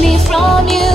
me from you,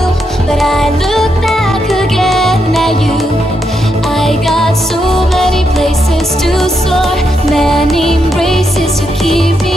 but I look back again at you. I got so many places to soar, many embraces to keep me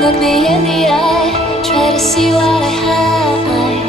look me in the eye, try to see what I hide.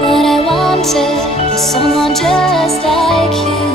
What I wanted was someone just like you.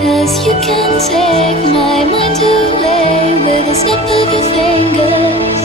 Cause you can take my mind away with a snap of your finger.